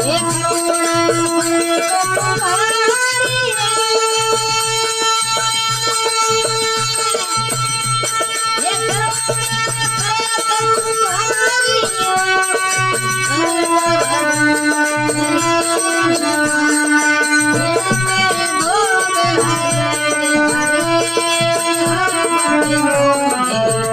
If you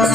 Hey,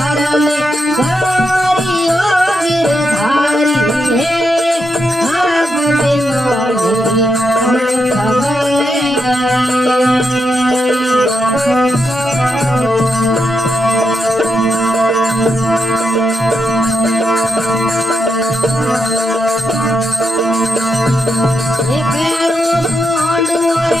ये प्यार मोड़